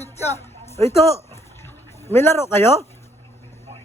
Shoot ka. Ito, may laro kayo?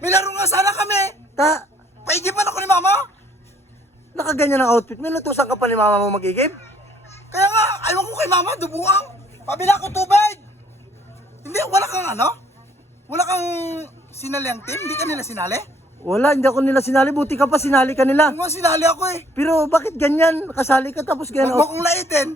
May laro nga sana kami. Ta, Paigipan ako ni mama. nakaganyan ang outfit. May lutusan ka pa ni mama mo magigib? Kaya nga, ayaw ko kay mama, dubuang. Pabila ko tubig. Hindi, wala kang ano? Wala kang sinali ang team? Hindi ka nila sinali? Wala, hindi ako nila sinali. Buti ka pa, sinali ka nila. Kung nga sinali ako eh. Pero bakit ganyan? Kasali ka tapos Huwag ganyan. mo kong laitin.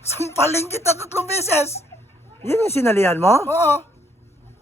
Sampaling kita tatlong beses. Yan yung sinalihan mo? Oo.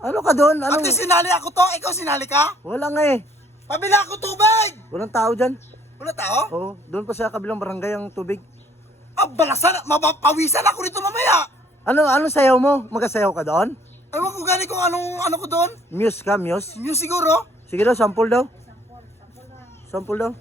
Ano ka doon? Anong... sinali ako to, ikaw sinali ka? Wala nga eh. Pabila ko tubig! Walang tao dyan. Wala tao? Oo, doon pa sa kabilang barangay ang tubig. Ah, balasan, mapapawisan ako rito mamaya. Ano, anong sayaw mo? Magasayaw ka doon? Ewan ko gani kung anong ano ko doon. Muse ka, muse? Yung siguro. Sige daw, sample daw. Sample daw.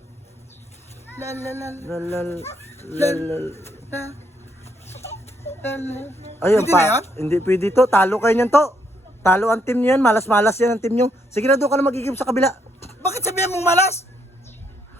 La la la lal, lal. la. La la. Ayun Hindi na pa. Hindi pwede to. Talo kayo niyan to. Talo ang team niyo yan. Malas-malas yan ang team niyo. Sige na doon ka na magigib sa kabila. Bakit sabihan mong malas?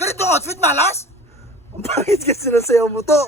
Ganito ang outfit malas? Bakit ka sinasayaw mo to?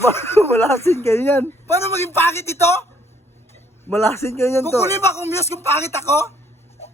Malasin kayo yan. Paano maging pangit ito? Malasin kayo yan to. Ba kung muse kung pangit ako?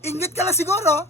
Ingit ka lang siguro.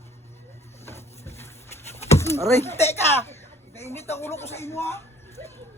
Aray, Teka! Nainit ang ulo ko sa inyo ha.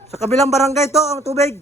sa kabilang barangay to ang tubig.